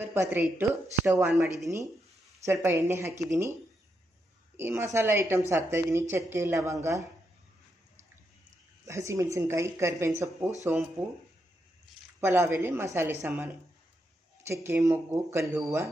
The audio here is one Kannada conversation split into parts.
ಕುಕ್ಕರ್ ಪಾತ್ರೆ ಇಟ್ಟು ಸ್ಟವ್ ಆನ್ ಮಾಡಿದ್ದೀನಿ. ಸ್ವಲ್ಪ ಎಣ್ಣೆ ಹಾಕಿದ್ದೀನಿ. ಈ ಮಸಾಲ ಐಟಮ್ಸ್ ಹಾಕ್ತಾಯಿದ್ದೀನಿ ಚಕ್ಕೆ, ಲವಂಗ, ಹಸಿಮೆಣಸಿನ್ಕಾಯಿ, ಕರಿಬೇವಿನ ಸೊಪ್ಪು, ಸೋಂಪು, ಪಲಾವ್ ಎಲೆ, ಮಸಾಲೆ ಸಾಮಾನು ಚಕ್ಕೆ, ಮೊಗ್ಗು, ಕಲ್ಲು ಹೂವು,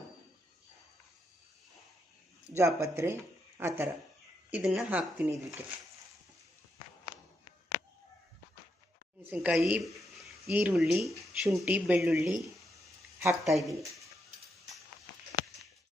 ಜಾಪತ್ರೆ, ಆ ಥರ. ಇದನ್ನು ಹಾಕ್ತೀನಿ ಇದಕ್ಕೆ ಮೆಣಸಿನ್ಕಾಯಿ, ಈರುಳ್ಳಿ, ಶುಂಠಿ, ಬೆಳ್ಳುಳ್ಳಿ ಹಾಕ್ತಾಯಿದ್ದೀನಿ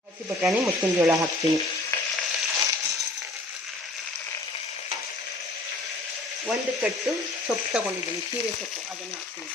ಹಸಿ ಬಟಾಣಿ, ಮುಸ್ಕಿನ ಜೋಳ ಹಾಕ್ತೀನಿ. ಒಂದು ಕಟ್ಟು ಸೊಪ್ಪು ತಗೊಂಡಿದ್ದೀನಿ, ಸೀರೆ ಸೊಪ್ಪು, ಅದನ್ನು ಹಾಕ್ತೀನಿ.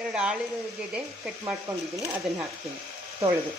ಎರಡು ಆಳಿನ ಗೆಡೆ ಕಟ್ ಮಾಡ್ಕೊಂಡಿದ್ದೀನಿ, ಅದನ್ನು ಹಾಕ್ತೀನಿ, ತೊಳೆದು.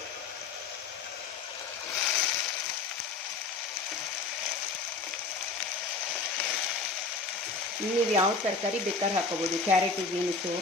ನೀವು ಯಾವ ತರಕಾರಿ ಬೇಕಾದ್ರೂ ಹಾಕೋಬೋದು ಕ್ಯಾರೆಟು, ಬೀನ್ಸು,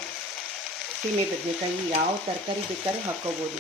ಸೀಮೆ ಬದನೆಕಾಯಿ ಯಾವ ತರಕಾರಿ ಬೇಕಾದ್ರೂ ಹಾಕ್ಕೋಬೋದು.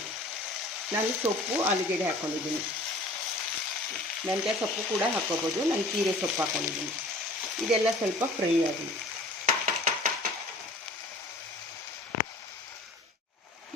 ನಾನು ಸೊಪ್ಪು, ಆಲೂಗೆಡ್ಡೆ ಹಾಕ್ಕೊಂಡಿದ್ದೀನಿ. ಮೆಂತ್ಯ ಸೊಪ್ಪು ಕೂಡ ಹಾಕ್ಕೋಬೋದು. ನಾನು ಕೀರೆ ಸೊಪ್ಪು ಹಾಕ್ಕೊಂಡಿದ್ದೀನಿ. ಇದೆಲ್ಲ ಸ್ವಲ್ಪ ಫ್ರೈ ಆಗಲಿ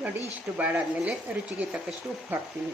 ನೋಡಿ, ಇಷ್ಟು ಬಾಡಾದಮೇಲೆ ರುಚಿಗೆ ತಕ್ಕಷ್ಟು ಉಪ್ಪು ಹಾಕ್ತೀನಿ.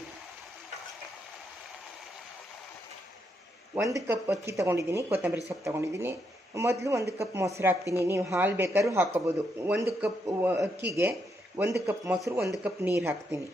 ಒಂದು ಕಪ್ ಅಕ್ಕಿ ತೊಗೊಂಡಿದ್ದೀನಿ, ಕೊತ್ತಂಬರಿ ಸೊಪ್ಪು ತೊಗೊಂಡಿದ್ದೀನಿ. ಮೊದಲು ಒಂದು ಕಪ್ ಮೊಸರು ಹಾಕ್ತೀನಿ. ನೀವು ಹಾಲು ಬೇಕಾದ್ರೂ ಹಾಕೋಬೋದು ಒಂದು ಕಪ್ ಅಕ್ಕಿಗೆ ಒಂದು ಕಪ್ ಮೊಸರು, ಒಂದು ಕಪ್ ನೀರು ಹಾಕ್ತೀನಿ.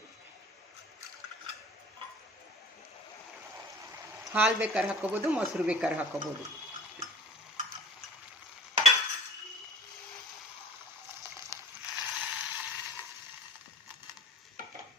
ಹಾಲು ಬೇಕಾದ್ರೆ ಹಾಕೋಬೋದು ಮೊಸರು ಬೇಕಾದ್ರೆ ಹಾಕೋಬೋದು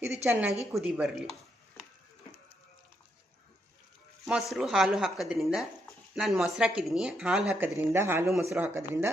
ಇದು ಚೆನ್ನಾಗಿ ಕುದಿ ಬರಲಿ. ಮೊಸರು ಹಾಲು ಹಾಕೋದ್ರಿಂದ ನಾನು ಮೊಸರು ಹಾಕಿದ್ದೀನಿ. ಹಾಲು ಹಾಕೋದ್ರಿಂದ, ಹಾಲು ಮೊಸರು ಹಾಕೋದ್ರಿಂದ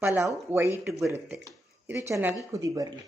ಪಲಾವ್ ವೈಟ್ ಬರುತ್ತೆ. ಇದು ಚೆನ್ನಾಗಿ ಕುದಿ ಬರಲಿ.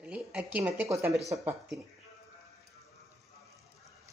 ಅದರಲ್ಲಿ ಅಕ್ಕಿ ಮತ್ತು ಕೊತ್ತಂಬರಿ ಸೊಪ್ಪು ಹಾಕ್ತೀನಿ.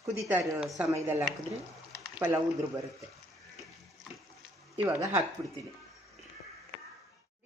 ಕುದೀತಾ ಇರೋ ಸಮಯದಲ್ಲಿ ಹಾಕಿದ್ರೆ ಪಲಾವ್ ಉದುರು ಬರುತ್ತೆ. ಇವಾಗ ಹಾಕ್ಬಿಡ್ತೀನಿ.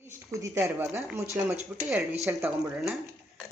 ಇಷ್ಟು ಕುದೀತಾ ಇರುವಾಗ ಮುಚ್ಚಳ ಮುಚ್ಚಿಬಿಟ್ಟು ಎರಡು ವಿಷಲ್ ತೊಗೊಂಬಿಡೋಣ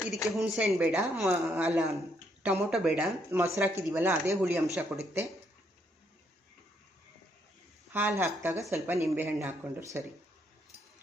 ಇದಕ್ಕೆ ಹುಣಸೆಹಣ್ಣು ಬೇಡ, ಮ- ಅಲ್ಲ ಟೊಮೊಟೊ ಬೇಡ, ಮೊಸರು ಹಾಕಿದ್ದೀವಲ್ಲ ಅದೇ ಹುಳಿ ಅಂಶ ಕೊಡುತ್ತೆ. ಹಾಲು ಹಾಕಿದಾಗ ಸ್ವಲ್ಪ ನಿಂಬೆಹಣ್ಣು ಹಾಕ್ಕೊಂಡ್ರು ಸರಿ.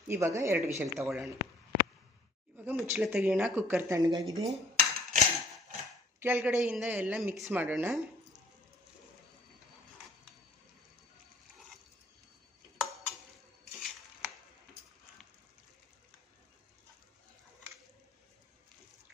ಇವಾಗ ಎರಡು ವಿಷಲ್ ತಗೊಳ್ಳೋಣ. ಇವಾಗ ಮುಚ್ಚಳ ತೆಗಿಯೋಣ ಕುಕ್ಕರ್ ತಣ್ಣಗಾಗಿದೆ. ಕೆಳಗಡೆಯಿಂದ ಎಲ್ಲ ಮಿಕ್ಸ್ ಮಾಡೋಣ.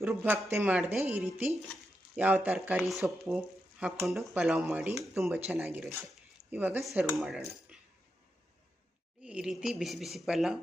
ರುಬ್ಬಾಕ್ತೆ ಮಾಡಿದೆ ಈ ರೀತಿ. ಯಾವ ತರಕಾರಿ ಸೊಪ್ಪು ಹಾಕ್ಕೊಂಡು ಪಲಾವ್ ಮಾಡಿ ತುಂಬ ಚೆನ್ನಾಗಿರುತ್ತೆ. ಇವಾಗ ಸರ್ವ್ ಮಾಡೋಣ. ಈ ರೀತಿ ಬಿಸಿ ಬಿಸಿ ಪಲಾವ್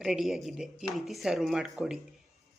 ರೆಡಿಯಾಗಿದೆ. ಈ ರೀತಿ ಸರ್ವ್ ಮಾಡಿಕೊಡಿ.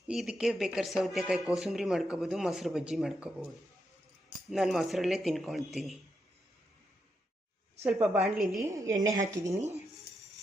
ಇದಕ್ಕೆ ಬೇಕಾದ್ರೆ ಸೌತೆಕಾಯಿ ಕೋಸಂಬರಿ ಮಾಡ್ಕೋಬೋದು, ಮೊಸರು ಬಜ್ಜಿ ಮಾಡ್ಕೋಬೋದು. ನಾನು ಮೊಸರಲ್ಲೇ ತಿನ್ಕೊಳ್ತೀನಿ. ಸ್ವಲ್ಪ ಬಾಣಲಿಲಿ ಎಣ್ಣೆ ಹಾಕಿದ್ದೀನಿ.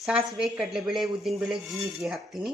ಸಾಸಿವೆ, ಕಡಲೆಬೇಳೆ, ಉದ್ದಿನಬೇಳೆ, ಜೀರಿಗೆ ಹಾಕ್ತೀನಿ.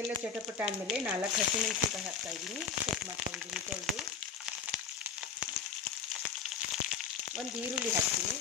ಎಲ್ಲ ಚಟಪಟ ಆದಮೇಲೆ ನಾಲ್ಕು ಹಸಿಮೆಣಸಿನ್ಕಾಯಿ ಹಾಕ್ತಾಯಿದ್ದೀನಿ ಚೆಕ್ ಮಾಡ್ಕೊಂಡಿದ್ದೀನಿ ತೊಳೆದು. ಒಂದು ಈರುಳ್ಳಿ ಹಾಕ್ತೀನಿ.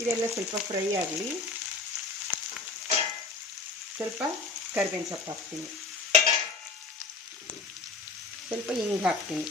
ಇದೆಲ್ಲ ಸ್ವಲ್ಪ ಫ್ರೈ ಆಗಲಿ. ಸ್ವಲ್ಪ ಕರ್ಬೇವಿನ ಸೊಪ್ಪು ಹಾಕ್ತೀನಿ. ಸ್ವಲ್ಪ ಹಿಂಗೆ ಹಾಕ್ತೀನಿ.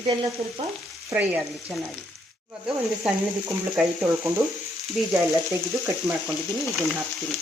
ಇದೆಲ್ಲ ಸ್ವಲ್ಪ ಫ್ರೈ ಆಗಲಿ, ಚೆನ್ನಾಗಿ. ಇವಾಗ ಒಂದು ಸಣ್ಣದು ಕುಂಬಳಕಾಯಿ ತೊಳ್ಕೊಂಡು ಬೀಜ ಎಲ್ಲ ತೆಗೆದು ಕಟ್ ಮಾಡ್ಕೊಂಡಿದ್ದೀನಿ, ಇದನ್ನು ಹಾಕ್ತೀನಿ.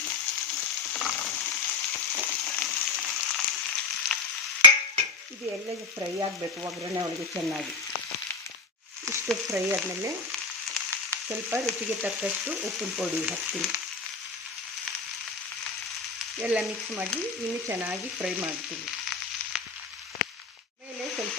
ಇದು ಎಲ್ಲ ಫ್ರೈ ಆಗಬೇಕು, ಒಗ್ಗರಣೆ ಒಳಗೆ ಚೆನ್ನಾಗಿ. ಇಷ್ಟು ಫ್ರೈ ಆದಮೇಲೆ ಸ್ವಲ್ಪ ರುಚಿಗೆ ತಕ್ಕಷ್ಟು ಉಪ್ಪಿನ ಪುಡಿ ಹಾಕ್ತೀನಿ. ಎಲ್ಲ ಮಿಕ್ಸ್ ಮಾಡಿ ಇನ್ನೂ ಚೆನ್ನಾಗಿ ಫ್ರೈ ಮಾಡ್ತೀನಿ.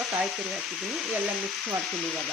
ಸ್ವಲ್ಪ ಕಾಯಿ ತುರಿ ಹಾಕಿದ್ದೀನಿ. ಎಲ್ಲ ಮಿಕ್ಸ್ ಮಾಡ್ತೀನಿ ಇವಾಗ.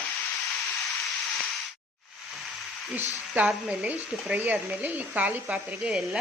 ಇಷ್ಟಾದಮೇಲೆ, ಇಷ್ಟು ಫ್ರೈ ಆದಮೇಲೆ ಈ ಖಾಲಿ ಪಾತ್ರೆಗೆ ಎಲ್ಲ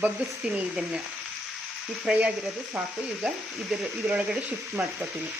ಬಗ್ಗಿಸ್ತೀನಿ ಇದನ್ನು. ಈ ಫ್ರೈ ಆಗಿರೋದು ಸಾಕು. ಈಗ ಇದರ, ಇದರೊಳಗಡೆ ಶಿಫ್ಟ್ ಮಾಡ್ಕೊತೀನಿ.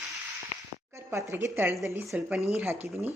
ಕುಕ್ಕರ್ ಪಾತ್ರೆಗೆ ತಳದಲ್ಲಿ ಸ್ವಲ್ಪ ನೀರು ಹಾಕಿದ್ದೀನಿ.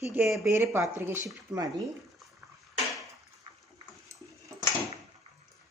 ಹೀಗೆ ಬೇರೆ ಪಾತ್ರೆಗೆ ಶಿಫ್ಟ್ ಮಾಡಿ.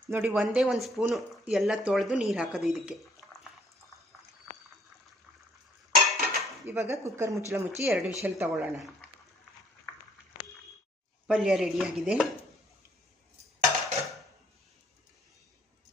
ನೋಡಿ, ಒಂದೇ ಒಂದು ಸ್ಪೂನು ಎಲ್ಲ ತೊಳೆದು ನೀರು ಹಾಕೋದು ಇದಕ್ಕೆ. ಇವಾಗ ಕುಕ್ಕರ್ ಮುಚ್ಚಳ ಮುಚ್ಚಿ ಎರಡು ವಿಷಲ್ ತಗೊಳ್ಳೋಣ. ಪಲ್ಯ ರೆಡಿಯಾಗಿದೆ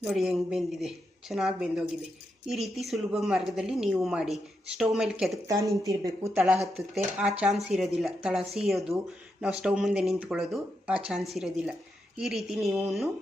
ನೋಡಿ ಹೆಂಗೆ ಬೆಂದಿದೆ. ಚೆನ್ನಾಗಿ ಬೆಂದೋಗಿದೆ. ಈ ರೀತಿ ಸುಲಭ ಮಾರ್ಗದಲ್ಲಿ ನೀವು ಮಾಡಿ. ಸ್ಟವ್ ಮೇಲೆ ಕೆದಕ್ತಾ ನಿಂತಿರಬೇಕು. ತಳ ಹತ್ತುತ್ತೆ. ಆ ಚಾನ್ಸ್ ಇರೋದಿಲ್ಲ. ತಳ ಸೀಯೋದು. ನಾವು ಸ್ಟವ್ ಮುಂದೆ ನಿಂತ್ಕೊಳ್ಳೋದು ಆ ಚಾನ್ಸ್ ಇರೋದಿಲ್ಲ. ಈ ರೀತಿ ನೀವು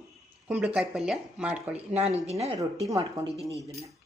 ಕುಂಬಳಕಾಯಿ ಪಲ್ಯ ಮಾಡ್ಕೊಳ್ಳಿ. ನಾನು ಇದನ್ನು ರೊಟ್ಟಿಗೆ ಮಾಡ್ಕೊಂಡಿದ್ದೀನಿ ಇದನ್ನು.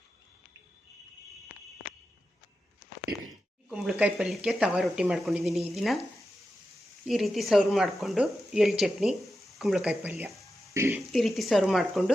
ಕುಂಬಳಕಾಯಿ ಪಲ್ಯಕ್ಕೆ ತವ ರೊಟ್ಟಿ ಮಾಡ್ಕೊಂಡಿದ್ದೀನಿ ಈ ದಿನ. ಈ ರೀತಿ ಸರ್ವ್ ಮಾಡಿಕೊಂಡು ಎಳ್ಳು ಚಟ್ನಿ, ಕುಂಬಳಕಾಯಿ ಪಲ್ಯ. ಈ ರೀತಿ ಸರ್ವ್ ಮಾಡಿಕೊಂಡು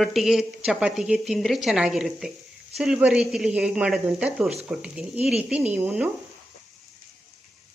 ರೊಟ್ಟಿಗೆ, ಚಪಾತಿಗೆ ತಿಂದರೆ ಚೆನ್ನಾಗಿರುತ್ತೆ. ಸುಲಭ ರೀತಿಲಿ ಹೇಗೆ ಮಾಡೋದು ಅಂತ ತೋರಿಸ್ಕೊಟ್ಟಿದ್ದೀನಿ. ಈ ರೀತಿ ನೀವು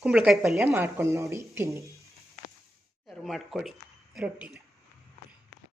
ಕುಂಬಳಕಾಯಿ ಪಲ್ಯ ಮಾಡ್ಕೊಂಡು ನೋಡಿ, ತಿನ್ನಿ. ಸರ್ವ್ ಮಾಡಿಕೊಡಿ ರೊಟ್ಟಿನ.